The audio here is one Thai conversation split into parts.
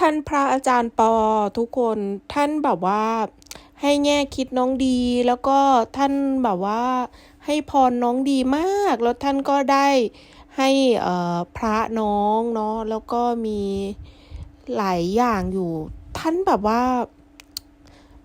ท่านพระอาจารย์ปอทุกคนท่านแบบว่า ให้แง่คิดน้องดีแล้วก็ท่านแบบว่า ให้พรน้องดีมาก แล้วท่านก็ได้ให้พระน้องเนาะแล้วก็มีหลายอย่างอยู่ ท่านแบบว่า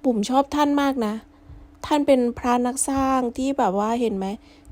บุ๋มชอบท่านมากนะ ท่านเป็นพระนักสร้างที่แบบว่าเห็นไหม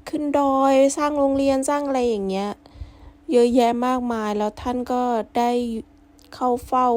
ขึ้นดอยสร้างโรงเรียนสร้างอะไรอย่างเงี้ย เยอะแยะมากมายแล้วท่านก็ได้ เข้าเฝ้า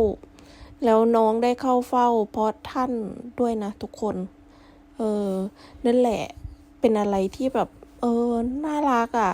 แล้วน้องได้เข้าเฝ้า เพราะท่านด้วยนะทุกคน เออ นั่นแหละ เป็นอะไรที่แบบ เออ น่ารักอะ่ะ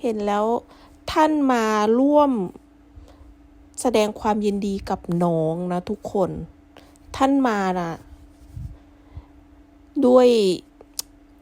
เห็นแล้วท่านมาร่วมแสดงความยินดีกับน้องนะทุกคน ท่านมาน่ะด้วย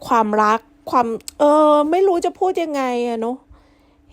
ความรักความ เออ ไม่รู้จะพูดยังไงอะเนาะ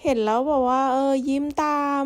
เห็นแล้วแบบว่า เออ ยิ้มตาม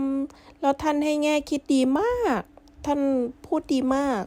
แล้วท่านให้แง่คิดดีมาก ท่านพูดดีมาก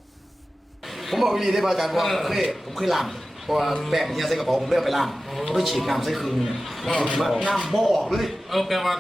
ผมบอกวิธีได้ป่ะอาจารย์เพราะว่าผมเคยผมเคยล่างเพราะว่าแบกเฮียใส่กระเป๋าผมเลือกไปล่างเขาไปฉีดน้ำใส่คืนเนี่ยผมว่าน้ำบ่ออกเลยเออแปลว่า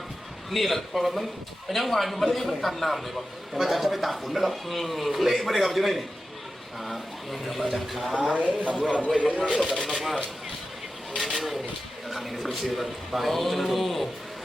นี่แหละเพราะว่ามันมันยังวายอยู่มันไม่มันกันน้ำเลยป่ะแต่ว่าอาจารย์จะไปตากฝนนะครับอืมเละไม่ได้ครับอยู่ได้นี่ครับเดี๋ยวอาจารย์ครับทำด้วยทำด้วยเยอะๆกันมากมากทางนี้จะไปซื้อกันไป โอ้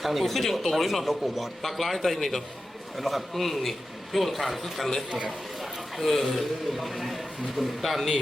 ทางนี้โอ้คือจังโตเลยเนาะ โลโก้บอสตักร้ายใจนี่เนาะเห็นไหมครับอืมนี่พี่วันขางคือกันเลยนี่ครับเออด้านนี้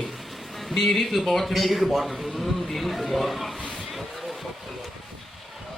ดีนี่คือบอสใช่ไหมนี่ก็คือบอสครับอืมดีนี่คือบอส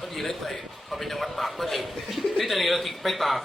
ก็ดีได้ใจเขาเป็นจังหวัดตากก็จริงที่จะนี่เราติไปตาก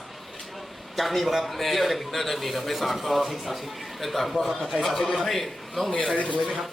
จากนี้ป่ะครับแน่ที่เราจะน่าจะดีกับไปสากก็เขาทิ้งสาธิตไปตากบอกว่าไทยสาธิตด้วยครับให้น้องเนยใส่ได้ถุงเลยไหมครับ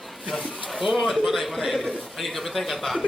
โอ้ยมาไหนมาไหนอันนี้จะไปใต้กระตาน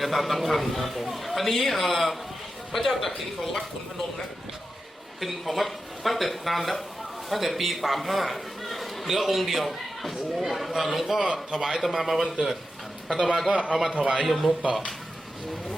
กระตานตำคันครับผมอันนี้เอ่อพระเจ้าตากสินของวัดขุนพนมนะเป็นของวัดตั้งแต่นานแล้วตั้งแต่ปีสามห้าเหลือองค์เดียวโอ้เอ่อหลวงพ่อถวายอาตมามาวันเกิดอาตมาก็เอามาถวายโยมนกต่อ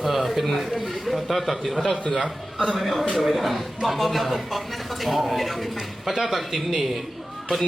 เออเป็นพระเจ้าตากสินพระเจ้าเสือ เอาทำไมไม่เอาขึ้นไปด้วยกันบอกบอกแล้วผมบอกน่าจะเข้าใจผิดเดี๋ยวเราขึ้นไปพระเจ้าตากสินนี่เป็น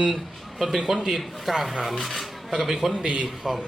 มันเป็นคนที่กล้าหาญ แล้วก็เป็นคนดีของ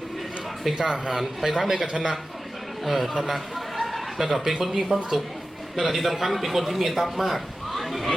เป็นกล้าหาญไปทางใดก็ชนะ เออชนะแล้วก็เป็นคนมีความสุข แล้วก็ที่สำคัญเป็นคนที่มีทรัพย์มากเป็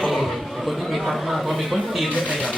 นคนที่มีทรัพย์มากเพราเป็นคนจีนที่ขยัน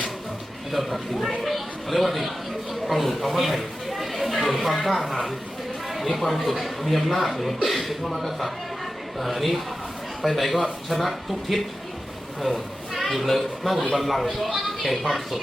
พระเจ้าตากสินเรียกว่าดิต้องเอาว่าไหนเห็นความกล้าหาญมีความสุขมีอำนาจเลยเป็นพระมหากษัตริย์อ่าอันนี้ไปไหนก็ชนะทุกทิศเอออยู่เลยนั่งอยู่บันลังก์แห่งความสุข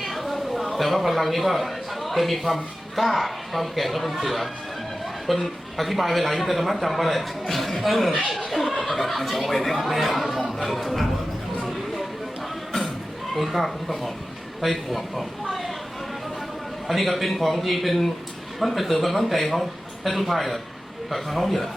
แต่ว่าบันลังก์นี้ก็ จะมีความกล้าความแก่งก็เป็นเสือคนอธิบายเวลาอยู่แต่ธรรมะจำมาเลยเออแบบมันสองเวรเนี่ยแม่ของของทำงานคุณกล้าคุณกระหม่อมใส่หัวกออกอันนี้ก็เป็นของที่เป็นมันเป็นเติมกำลังใจเขาแต่สุดท้ายอะกับเขาเนี่ยแหละ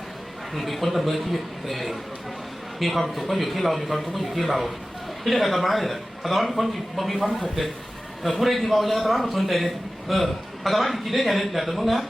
อืมเป็นคนดำเนินชีวิตตัวเองมีความสุขก็อยู่ที่เรา มีความทุกข์ก็อยู่ที่เราไม่ใช่อาตมาเนี่ยแหละอาตมาเป็นคนที่บ่มีความสุขเลยเออผู้ใดที่เราอย่างอาตมาบ่สนใจเลย เอออาตมากินได้แค่นี้แต่มึงนะ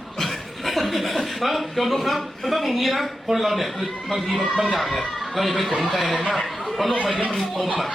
แล้วโยมลูกครับมันต้องอย่างนี้นะ คนเราเนี่ยคือบางทีบางอย่างเนี่ย เราอย่าไปสนใจอะไรมาก เพราะโลกใบนี้มันกลมอะ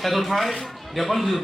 แต่สุดท้ายเดี๋ยวก็ลืม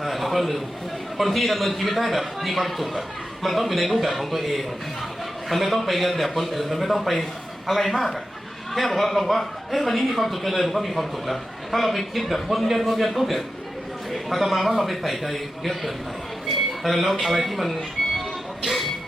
อ่าเดี๋ยวก็ลืม คนที่ดำเนินชีวิตได้แบบมีความสุขอะ มันต้องอยู่ในรูปแบบของตัวเอง มันไม่ต้องไปเงินแบบคนอื่น มันไม่ต้องไปอะไรมากอะ แค่บอกว่าเราว่า เอ้ยวันนี้มีความสุขกันเลยมันก็มีความสุขแล้ว ถ้าเราไปคิดแบบวนเวียนวนเวียนปุ๊บเนี่ยอาตมาว่าเราไปใส่ใจเยอะเกินไป ดังนั้นแล้วอะไรที่มัน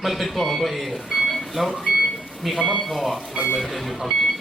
มันเป็นตัวของตัวเอง แล้วมีคำว่าพอมันเลยจะมีความสุข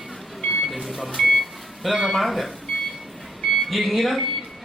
มันจะมีความสุขแล้วธรรมะเนี่ยอย่างนี้นะ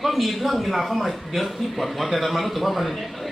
ก็มีเรื่องเวลาเข้ามาเยอะที่ปวดหัวแต่ธรรมารู้สึกว่ามัน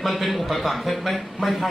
มันเป็นอุปสรรคแค่ไม่ไม่ใช่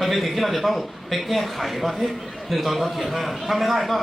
มันเป็นสิ่งที่เราจะต้องไปแก้ไขว่าเฮ้ยหนึ่งสองสามสี่ห้าถ้าไม่ได้ก็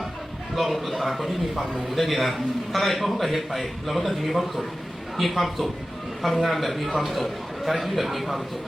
ลองปรึกษาคนที่มีความรู้ได้ดีนะถ้าได้ก็เขาก็เฮ็ดไป เราก็จะมีความสุขมีความสุขทำงานแบบมีความสุขใช้ชีวิตแบบมีความสุข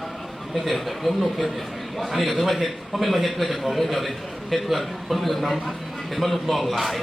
ไม่เด็ดแบบย้มนุกเฮ็ดเนี่ยอันนี้ก็ถือว่าเฮ็ดเพราะเป็นมาเฮ็ดเพื่อจะของเดียวเลยเฮ็ดเพื่อนคนอื่นนำเห็นว่าลูกน้องหลาย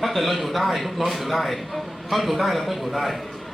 ถ้าเกิดเราอยู่ได้ลูกน้องอยู่ได้เขาอยู่ได้เราก็อยู่ได้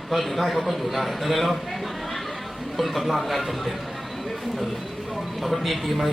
เราอยู่ได้เขาก็อยู่ได้ดังนั้นแล้วคนสำราญงานสำเร็จเออสวัสดีปีใหม่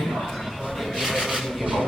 สวัสดีปีใหม่ปีใหม่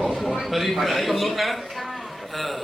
สวัสดีปีใหม่กำนุษนะเออ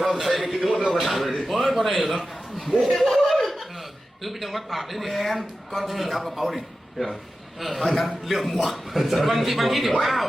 เราใส่ไปกินทั้งหมดเรื่องภาษาเลยดิโอ้ยพอได้เหรอโอ้โหเออถือเป็นจังหวัดตากได้แมเนี่ยนก้อนที่จับกระเป๋านี่ เออไปกันเรื่องหมวก วันที่วันที่สิบเก้า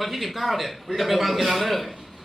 วันที่สิบเก้าเนี่ยจะไปวางเทลาเลิกษ์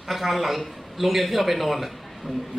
อาคารหลังโรงเรียนที่เราไปนอนอะ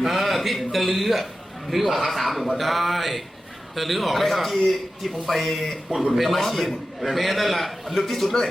อ่าที่จะลื้ออะลื้อออกสามหรือว่าได้ จะรื้อออกอะไรแล้วครับก็ที่ที่ผมไปปุ่นปุ่น ไปทำนไมอนชีนเมนั่นแหละอันลึกที่สุดเลย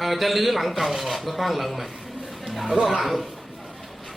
อ่าจะรื้อหลังเก่าออกแล้วตั้งหลังใหม่ แล้วก็หลัง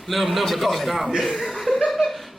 เริ่มเริ่มวันที่สิบเก้า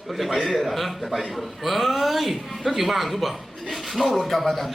ก็จะไปเรื่อยๆนะจะไปอีกเฮ้ยก็กี่ว่างทุกบ่เมาหล่นกับอาจาร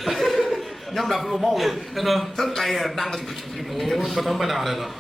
ย์ย่อมรับรู้เมาหล่นเห็นเนาะทั้งไก่อะดังกันโอ้ก็ธรรมดาเลยเนาะ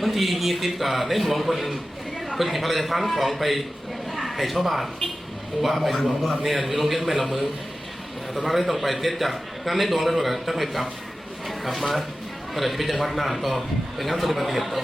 บางทีอีติดกับในหลวงคนคนที่พระราชทานของไปให้ชาวบ้านผู้ว่าไปหลวงเนี่ยอยู่โรงเรียนแม่ละเมืองแต่ว่าได้ต้องไปเทศจากงานในหลวงแล้วก็จะไปกลับกลับมาก็จะเป็นจังหวัดน่านต่อเป็นงานสุริบัติเหตุต่อ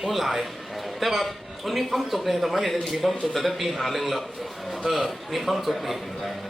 โอ้หลาย แต่ว่ามันมีความสุขในสมัยเห็นจะมีความสุขแต่ตั้งปีหาหนึ่งแล้วเออมีความสุขดี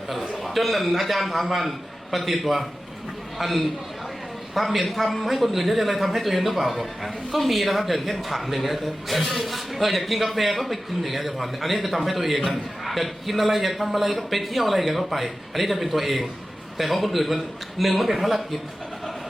เออจนนั่นอาจารย์ถามวันปฏิบัติว่า อันทำเหรียญทำให้คนอื่นเยอะๆเลยทำให้ตัวเองหรือเปล่าบอกก็มีนะครับอย่างเช่นฉันอย่างเงี้ยเอออยากกินกาแฟก็ไปกินอย่างเงี้ยจะพอนอันนี้คือทำให้ตัวเองนะอยากกินอะไรอยากทำอะไรก็ไปเที่ยวอะไรอย่างเงี้ยก็ไป อันนี้จะเป็นตัวเอง แต่ของคนอื่นมันหนึ่งมันเป็นภารกิจ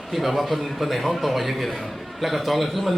ที่แบบว่าคนคนไหนห้องโตอย่างเงี้ยนะครับแล้วก็สองก็คือมัน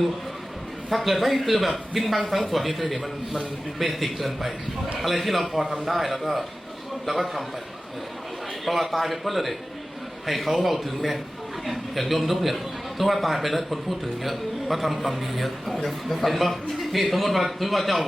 ถ้าเกิดไม่คือแบบบินบางทั้งส่วนนี่คือเนี่ยมันมันเบสิกเกินไป อะไรที่เราพอทำได้แล้วก็เราก็ทำไปเออเพราะว่าตายไปเพื่อเลย ให้เขาเราถึงเนี่ยอย่างโยมทุกเนี่ยถ้าว่าตายไปแล้วคนพูดถึงเยอะเพราะทำความดีเยอะเห็นปะนี่สมมติว่าสมมติว่าเจ้า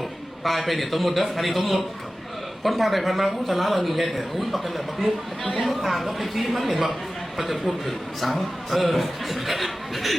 ตายไปเนี่ยสมมตินะอันนี้สมมติคนผ่านไปผ่านมาผู้สาระเรามีไงเนี่ยอุ้ยปักกันแบบปักนุกปักนุกต่างก็ไปที่มันเห็นปะเขาจะพูดถึงสังเออ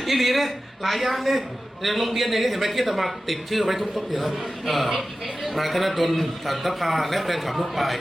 อีหลีเนี่ยหลายอย่างเนี่ยอย่างโรงเรียนอย่างเงี้ยเห็นไหมที่อาตมาติดชื่อไว้ทุกๆอย่างเออนายธนดลสันตภาและแฟนคลับลูกปลาย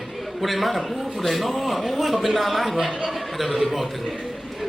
ผู้ใดมากับผู้ผู้ใดน้อโอ้ยเขาเป็นดาราอยู่วะอาจารย์ปฏิบอกถึง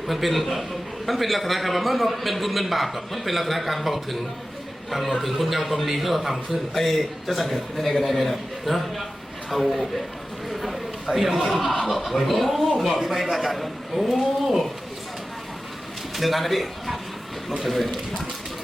มันเป็นมันเป็นลักษณะการแบบมันเป็นบุญเป็นบาปหรอกมันเป็นลักษณะการบอกถึงการบอกถึงคุณงามความดีที่เราทำขึ้นไอ้เจ้าสันเกิดในในกันในในนะนะเอาไอ้ที่โอ้บอกที่ไม่อาจารย์โอ้หนึ่งอันนะพี่ลบไปเลย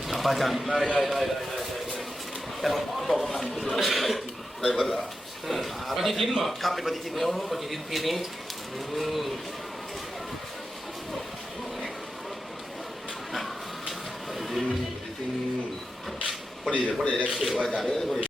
ครับอาจารย์ได้ได้ได้ได้ได้แต่เราตกกำลังได้เบิดเหรอ ปฏิทินเหรอครับเป็นปฏิทินเดี๋ยวปฏิทินปีนี้อืมจริงจริงพอดีพอดีได้เชื่อว่าอาจารย์เออพอดี